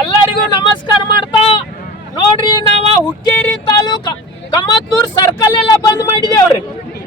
ಎಲ್ಲರಿಗೂ ನಮಸ್ಕಾರ ಮಾಡ್ತಾ, ನೋಡ್ರಿ ನಾವ ಹುಕ್ಕೇರಿ ತಾಲೂಕ ಕಮ್ಮತ್ತೂರ್ ಸರ್ಕಲ್ ಎಲ್ಲ ಬಂದ್ ಮಾಡಿದೇವ್ರಿ.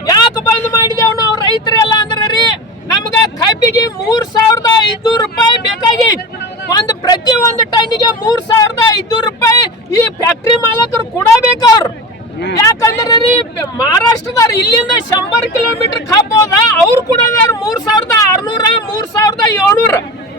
ಯಾಕೆ ಬಂದ್ ಮಾಡಿದೇವ್ ನಾವು ರೈತರೆಲ್ಲ ಅಂದ್ರೆ ರೀ, ನಮ್ಗ ಕಬ್ಬಿಗೆ ಮೂರ್ ಸಾವಿರದ ಐದ್ನೂರು ರೂಪಾಯಿ ಬೇಕಾಗಿತ್ತು ಒಂದ್ ಪ್ರತಿ ಒಂದು ಟನ್ನಿಗೆ ಮೂರ್ ಸಾವಿರದ ಐದ್ನೂರು ರೂಪಾಯಿ ಈ ಫ್ಯಾಕ್ಟ್ರಿ ಮಾಲಕರು ಕೊಡಬೇಕವ್ರು ಯಾಕಂದ್ರೆ ರೀ ಮಹಾರಾಷ್ಟ್ರದವ್ರು ಇಲ್ಲಿಂದ ಶಂಬರ್ ಕಿಲೋಮೀಟರ್ ಕಾಪೋದ, ಅವ್ರು ಕೂಡ ಮೂರ್ ಸಾವಿರದ ಆರ್ನೂರ, ಮೂರ್ ಸಾವಿರದ ಏಳ್ನೂರ.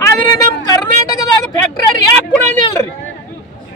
ಆದ್ರೆ ನಮ್ ಕರ್ನಾಟಕದಾಗ ಫ್ಯಾಕ್ಟ್ರಿ ಯಾಕೆ ಕೊಡೋದಿಲ್ರಿ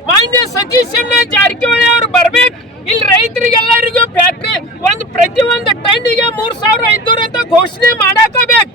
ಮಾನ್ಯ ಸತೀಶಣ್ಣ ಜಾರಕಿಹೊಳಿ ಅವ್ರು ಬರ್ಬೇಕು. ಇಲ್ಲಿ ರೈತರಿಗೆಲ್ಲರಿಗೂ ಫ್ಯಾಕ್ಟ್ರಿ ಒಂದು ಪ್ರತಿ ಒಂದು ಟನ್ನಿಗೆ ಮೂರ್ ಸಾವಿರ ಐದ್ನೂರ ಅಂತ ಘೋಷಣೆ ಮಾಡಾಕಬೇಕು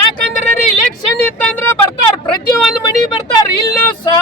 ಯಾಕಂದ್ರೆ ರೀ ಇಲೆಕ್ಷನ್ ಇತ್ತಂದ್ರ ಬರ್ತಾರ ಪ್ರತಿ ಒಂದು ಮನಿ ಬರ್ತಾರ ಇಲ್ಲಿ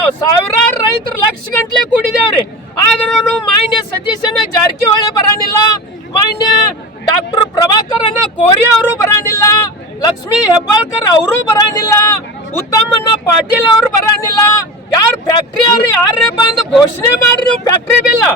ನಾವು ಸಾವಿರಾರು ರೈತರು ಲಕ್ಷ ಗಂಟ್ಲೆ ಕೂಡಿದೇವ್ರಿ ಆದ್ರೂ ಮಾನ್ಯ ಸತೀಶನ ಜಾರಕಿಹೊಳಿ ಬರಾನಿಲ್ಲ. ಮಾನ್ಯ ಡಾಕ್ಟರ್ ಪ್ರಭಾಕರನ ಕೋರಿ ಅವರು ಬರಾನಿಲ್ಲ. ಲಕ್ಷ್ಮೀ ಹೆಬ್ಬಾಳ್ಕರ್ ಅವರು ಬರಾನಿಲ್ಲ. ಉತ್ತಮಣ್ಣ ಪಾಟೀಲ್ ಅವರು ಬರಾನಿಲ್ಲ. ಯಾರು ಫ್ಯಾಕ್ಟ್ರಿ ಅವ್ರು ಯಾರೇ ಬಂದು ಘೋಷಣೆ ಮಾಡ್ರಿ ನೀವು ಫ್ಯಾಕ್ಟ್ರಿ ಬಿಲ್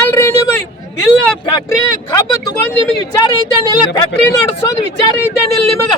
ಅಲ್ರಿ ನಿಮಗೆ ಇಲ್ಲ ಫ್ಯಾಕ್ಟ್ರಿ ಕಬ್ಬು ತಗೊಂಡ್ ನಿಮಗೆ ವಿಚಾರ ಇದ್ದೇನಿಲ್ಲ ಫ್ಯಾಕ್ಟ್ರಿ ನಡೆಸೋದು ವಿಚಾರ ಇದ್ದೇನಿಲ್ಲ ನಿಮಗ.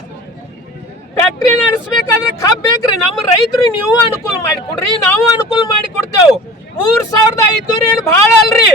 ಫ್ಯಾಕ್ಟ್ರಿ ನಡೆಸಬೇಕಾದ್ರೆ ಕಬ್ಬು ಬೇಕ್ರಿ. ನಮ್ಮ ರೈತರು ನೀವು ಅನುಕೂಲ ಮಾಡಿಕೊಡ್ರಿ ನಾವು ಅನುಕೂಲ ಮಾಡಿ ಕೊಡ್ತೇವೆ. ಮೂರ್ ಸಾವಿರದ ಐದ್ನೂರ ಏನು ಬಹಳ ಅಲ್ರಿ?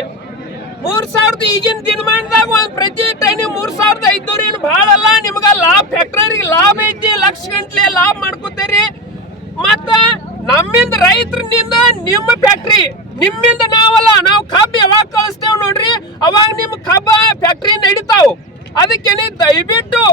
ಮೂರ್ ಸಾವಿರದ ಈಗಿನ ದಿನಮಾನದಾಗ ಒಂದ್ ಪ್ರತಿ ಟೈನಿ ಮೂರ್ ಸಾವಿರದ ಐದ್ನೂರ ಏನು ಭಾಳ ಅಲ್ಲ? ನಿಮ್ಗ ಲಾಭ ಫ್ಯಾಕ್ಟ್ರಿಗೆ ಲಾಭ ಐತಿ, ಲಕ್ಷ ಗಂಟ್ಲೆ ಲಾಭ ಮಾಡ್ಕೋತೀರಿ. ಮತ್ತ ನಮ್ಮಿಂದ ರೈತರಿಂದ ನಿಮ್ಮ ಫ್ಯಾಕ್ಟ್ರಿ ನಿಮ್ಮಿಂದ ನಾವಲ್ಲ, ನಾವು ಕಬ್ಬು ಯಾವಾಗ ಕಳಿಸ್ತೇವ್ ನೋಡ್ರಿ? ಅವಾಗ ನಿಮ್ಮ ಕಬ್ಬ ಫ್ಯಾಕ್ಟ್ರಿ ನಡೀತಾವ್. ಅದಕ್ಕೆ ದಯವಿಟ್ಟು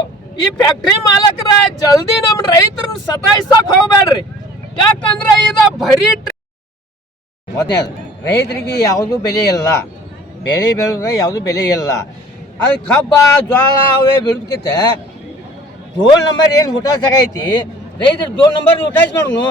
ಈ ಫ್ಯಾಕ್ಟ್ರಿ ಮಾಲಕರ ಜಲ್ದಿ ನಮ್ ರೈತರನ್ನ ಸತಾಯಿಸಕ್ ಹೋಗ್ಬೇಡ್ರಿ ಯಾಕಂದ್ರೆ ಇದ ಬರೀ ಮೊದಲನೇದು ರೈತರಿಗೆ ಯಾವುದೂ ಬೆಲೆ ಇಲ್ಲ. ಬೆಳೆ ಬೆಳೆದ್ರೆ ಯಾವುದೂ ಬೆಲೆ ಇಲ್ಲ. ಅದು ಕಬ್ಬ ಜೋಳ ಅವೇ ಬೆಳೆದಕ್ಕಿಂತ ಡೋಲ್ ನಂಬರ್ ಏನು ಹುಟಾಸಾಗೈತಿ ರೈತರು ಡೋಲ್ ನಂಬರ್ ಹುಟಾಸ್ ಮಾಡೋನು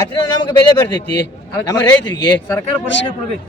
ಅದರಿಂದ ನಮಗೆ ಬೆಲೆ ಬರ್ತೈತಿ. ನಮ್ಮ ರೈತರಿಗೆ. ಸರ್ಕಾರ ಪರ್ಮಿಷನ್ ಕೊಡ್ಬೇಕು.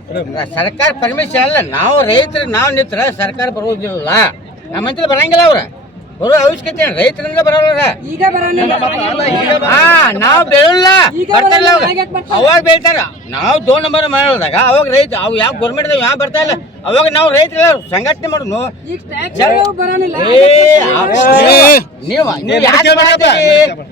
ಸರ್ಕಾರ ಪರ್ಮಿಷನ್ ಅಲ್ಲ. ನಾವು ರೈತರು ನಾವು ನಿಂತ್ರ ಸರ್ಕಾರ ಬರೋದಿಲ್ಲ. ನಮ್ಮಂತಲ್ಲಿ ಬರಂಗಿಲ್ಲ ಅವ್ರ. ಬರೋ ಅವಶ್ಯಕತೆ? ರೈತರಿಂದ ಬರೋಲ್ಲ ಈಗ ಹಾ ನಾವು ಬೆಳಲ್ಲ ಬರ್ತಾರಲ್ಲ ಅವಾಗ. ಬೆಳಿತಾರ. ನಾವು ದೋ ನಂಬರ್ ಮಾಡೋದಾಗ ಅವಾಗ ರೈತ ಅವು ಯಾವ ಗೌರ್ಮೆಂಟ್ ಯಾವ ಬರ್ತಾ ಇಲ್ಲ. ಅವಾಗ ನಾವು ರೈತರ ಸಂಘಟನೆ ಮಾಡೋನು. ನೀವು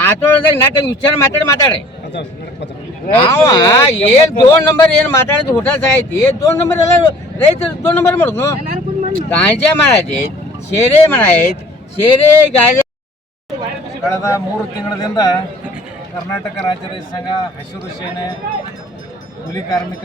ಮಾತಾಡೋದಾಗ ನಾಟ ವಿಚಾರ ಮಾತಾಡಿ ಮಾತಾಡ್ರಿ ನಾವು ಏನ್ ದೋನ್ ನಂಬರ್ ಏನ್ ಮಾತಾಡಿದ್ ಹುಟಾಸ ಐತಿ ದೋನ್ ನಂಬರ್ ಎಲ್ಲ ರೈತರು ದೋನ್ ನಂಬರ್ ಮಾಡೋನು. ಗಾಂಜಾ ಮಾಡೈತಿ ಶೇರೆ ಮಾಡೈತಿ ಗಾಂಜಾ ಕಳೆದ ಮೂರು ತಿಂಗಳಿಂದ ಕರ್ನಾಟಕ ರಾಜ್ಯ ರೈತ ಸಂಘ, ಹಸಿರು ಸೇನೆ ಕೂಲಿ ಕಾರ್ಮಿಕ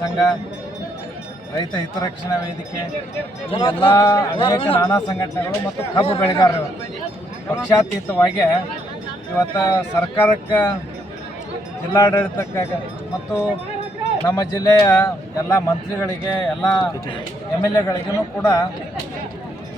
ಸಂಘ, ರೈತ ಹಿತರಕ್ಷಣಾ ವೇದಿಕೆ ಎಲ್ಲ ಅನೇಕ ನಾನಾ ಸಂಘಟನೆಗಳು ಮತ್ತು ಕಬ್ಬು ಬೆಳೆಗಾರರು ಪಕ್ಷಾತೀತವಾಗಿ ಇವತ್ತು ಸರ್ಕಾರಕ್ಕೆ ಜಿಲ್ಲಾಡಳಿತಕ್ಕೆ ಮತ್ತು ನಮ್ಮ ಜಿಲ್ಲೆಯ ಎಲ್ಲ ಮಂತ್ರಿಗಳಿಗೆ, ಎಲ್ಲ ಎಂ ಎಲ್ ಎಗಳಿಗೂ ಕೂಡ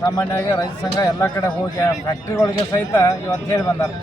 ಸಾಮಾನ್ಯವಾಗಿ ರೈತ ಸಂಘ ಎಲ್ಲ ಕಡೆ ಹೋಗಿ ಫ್ಯಾಕ್ಟ್ರಿಗಳಿಗೆ ಸಹಿತ ಇವತ್ತು ಹೇಳಿ ಬಂದಾರೆ.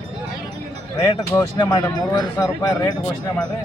ರೇಟ್ ಘೋಷಣೆ ಮಾಡಿ ಮೂರುವರೆ ಸಾವಿರ ರೂಪಾಯಿ ರೇಟ್ ಘೋಷಣೆ ಮಾಡಿ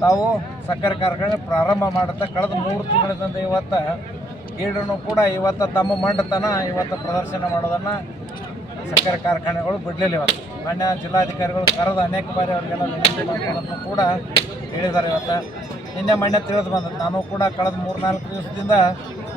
ತಾವು ಸಕ್ಕರೆ ಕಾರ್ಖಾನೆ ಪ್ರಾರಂಭ ಮಾಡುತ್ತಾ ಕಳೆದ ಮೂರು ತಿಂಗಳಿಂದ ಇವತ್ತು ಈಡನ್ನು ಕೂಡ ಇವತ್ತು ತಮ್ಮ ಮಂಡತನ ಇವತ್ತು ಪ್ರದರ್ಶನ ಮಾಡೋದನ್ನು ಸಕ್ಕರೆ ಕಾರ್ಖಾನೆಗಳು ಬಿಡಲಿಲ್ಲ ಇವತ್ತು. ಮಾನ್ಯ ಜಿಲ್ಲಾಧಿಕಾರಿಗಳು ಕರೆದು ಅನೇಕ ಬಾರಿ ಅವರಿಗೆಲ್ಲ ವಿನಂತಿ ಕೂಡ ಹೇಳಿದ್ದಾರೆ ಇವತ್ತು. ನಿನ್ನೆ ಮೊನ್ನೆ ತಿಳಿದು ಬಂದದ್ದು. ನಾನು ಕೂಡ ಕಳೆದ ಮೂರು ನಾಲ್ಕು ದಿವಸದಿಂದ ಆ,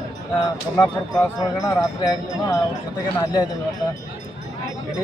ಕೊಲ್ಲಾಪುರ ಕ್ರಾಸ್ ಒಳಗಣ ರಾತ್ರಿ ಆಗಿನೂ ಅವ್ರ ಜೊತೆಗೆ ನಾನು ಅಲ್ಲೇ ಇದ್ದೀವಿ ಇವತ್ತು. ಇಡೀ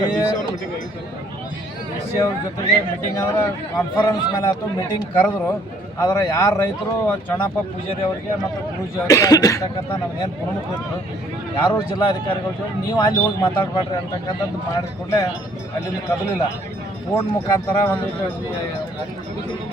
ಡಿ ಸಿ ಅವ್ರ ಜೊತೆಗೆ ಮೀಟಿಂಗ್ ಆದ್ರೆ ಕಾನ್ಫರೆನ್ಸ್ ಮೇಲೆ ಆಯ್ತು ಮೀಟಿಂಗ್ ಕರೆದ್ರು. ಆದರೆ ಯಾರು ರೈತರು ಚಣಪ್ಪ ಪೂಜಾರಿ ಅವರಿಗೆ ಮತ್ತು ಗುರೂಜಿ ಅವರಿಗೆ ಇರ್ತಕ್ಕಂಥ ನಮಗೇನು ಪ್ರಮುಖರು ಯಾರೂ ಜಿಲ್ಲಾಧಿಕಾರಿಗಳ ಜೊತೆ, ನೀವು ಅಲ್ಲಿ ಹೋಗಿ ಮಾತಾಡಬೇಡ್ರಿ ಅಂತಕ್ಕಂಥದ್ದು ಮಾಡಿಕೊಂಡೆ ಅಲ್ಲಿಂದ ಕದಲಿಲ್ಲ. ಫೋನ್ ಮುಖಾಂತರ ಒಂದು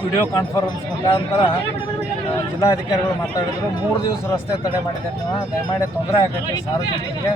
ವಿಡಿಯೋ ಕಾನ್ಫರೆನ್ಸ್ ಮುಖಾಂತರ ಜಿಲ್ಲಾಧಿಕಾರಿಗಳು ಮಾತಾಡಿದರು. ಮೂರು ದಿವಸ ರಸ್ತೆ ತಡೆ ಮಾಡಿದೆ ನೀವು. ದಯಮಾಡಿ ತೊಂದರೆ ಆಗೈತೆ ಸಾರ್ವಜನಿಕರಿಗೆ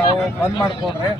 ತಾವು ಬಂದ್ ಮಾಡಿಕೊಡ್ರಿ.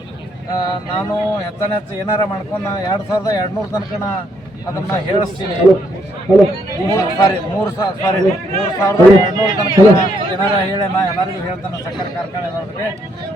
ನಾನು ಹೆಚ್ಚನ ಹೆಚ್ಚು ಏನಾರ ಮಾಡ್ಕೊಂಡು ಎರಡು ಸಾವಿರದ ಎರಡುನೂರು ತನಕ ನಾ ಅದನ್ನು ಹೇಳಿಸ್ತೀನಿ. ಮೂರು ಸಾರಿ ಮೂರು ಸಾವಿರ ಸಾರಿ ಮೂರು ಸಾವಿರದ ಎರಡುನೂರು ತನಕ ಏನಾರ ಹೇಳಿ ನಾ ಎಲ್ಲರಿಗೂ ಹೇಳ್ತಾನೆ ಸಕ್ಕರೆ ಕಾರ್ಖಾನೆದವ್ರಿಗೆ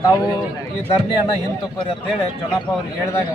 ತಾವು ಈ ಧರಣಿಯನ್ನು ಹಿಂತುಕೋರಿ ಅಂತೇಳಿ ಚೊಣಪ್ಪ ಅವ್ರಿಗೆ ಹೇಳಿದಾಗ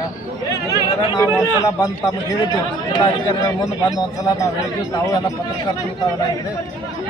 ನಾವು ಒಂದ್ಸಲ ಬಂದು ತಮಗೆ ಹೇಳಿದ್ವಿ ಜಿಲ್ಲಾಧಿಕಾರಿಗಳ ಮುಂದೆ ಬಂದು ಒಂದ್ಸಲ ನಾವು ಹೇಳಿದ್ವಿ ತಾವು ಎಲ್ಲ ಪತ್ರಕರ್ತರು ತಾವೆಲ್ಲ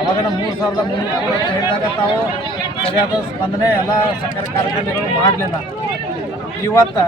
ಅವಾಗನ ಅವಾಗ ಮೂರು ಸಾವಿರದ ಮುನ್ನೂರು ಹೇಳಿದಾಗ ತಾವು ಸರಿಯಾದ ಸ್ಪಂದನೆ ಎಲ್ಲ ಸಕ್ಕರೆ ಕಾರ್ಖಾನೆಗಳು ಮಾಡಲಿಲ್ಲ. ಇವತ್ತು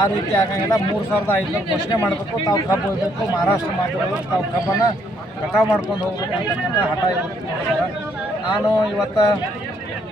ಆ ರೀತಿ ಆಗಂಗಿಲ್ಲ. ಮೂರು ಸಾವಿರದ ಐದುನೂರು ಘೋಷಣೆ ಮಾಡಬೇಕು. ತಾವು ಕಬ್ಬು ಹೋಗಬೇಕು ಮಹಾರಾಷ್ಟ್ರ ಮಾತ್ರಗಳು ತಾವು ಕಬ್ಬನ್ನು ಕಟಾವು ಮಾಡ್ಕೊಂಡು ಹೋಗ್ಬೇಕು ಅಂತಕ್ಕಂಥ ಹಠ ಇವತ್ತು ನಾನು ಇವತ್ತು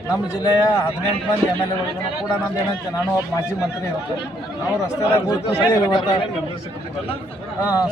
ನಮ್ಮ ಜಿಲ್ಲೆಯ ಹದಿನೆಂಟು ಮಂದಿ ಎಂ ಎಲ್ ಎಗಳು ಕೂಡ ನಮ್ದು ಏನಂತೆ, ನಾನು ಒಬ್ಬ ಮಾಜಿ ಮಂತ್ರಿ ಇವತ್ತು ನಾವು ರಸ್ತೆದಾಗ ಗುರುತಿಸಿ ಇವತ್ತು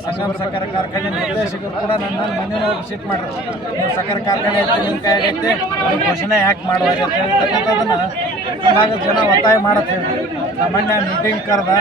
ಸಂಗಮ ಸಕ್ಕರೆ ಕಾರ್ಖಾನೆ ನಿರ್ದೇಶಕರು ಕೂಡ ನನ್ನ ಮನೆ ವಿಸಿಟ್ ಮಾಡ್ರಿ ನೀವು ಸಕ್ಕರೆ ಕಾರ್ಖಾನೆ ಐತೆ, ನಿಮ್ಮ ಕೈ ನೀವು ಘೋಷಣೆ ಯಾಕೆ ಮಾಡುವಾಗ ಅಂತ ಹೇಳ್ತಕ್ಕಂಥದ್ದನ್ನು ಜನ ಒತ್ತಾಯ ಮಾಡತ್ತೆ ನಮ್ಮಣ್ಣ ಮೊನ್ನೆ ಮೀಟಿಂಗ್ ಕರೆದ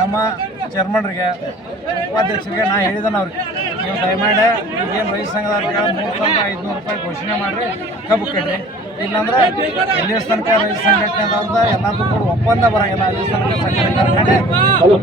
ನಮ್ಮ ಚೇರ್ಮನ್ರಿಗೆ, ಉಪಾಧ್ಯಕ್ಷರಿಗೆ ನಾ ಹೇಳಿದನ ಅವ್ರಿಗೆ. ನೀವು ದಯಮಾಡಿ, ಈಗೇನು ರೈತ ಸಂಘದ ಮೂರು ಸಾವಿರದ ಐದುನೂರು ರೂಪಾಯಿ ಘೋಷಣೆ ಮಾಡಿರಿ, ಕಬ್ಬು ಕಡ್ರಿ ಇಲ್ಲಾಂದ್ರೆ ಎಲ್ಲಿ ತನಕ ರೈತ ಸಂಘಟನೆ ಎಲ್ಲದಕ್ಕೂ ಕೂಡ ಒಪ್ಪಂದ ಬರಂಗಿಲ್ಲ. ಅಲ್ಲಿ ತನಕ ಸಕ್ಕರೆ ಕಾರ್ಖಾನೆ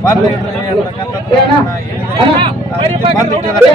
ಬಂದ್ ಹೇಳಿದೆ ಬಂದ್ ಇಟ್ಟಿದ್ದಾರೆ.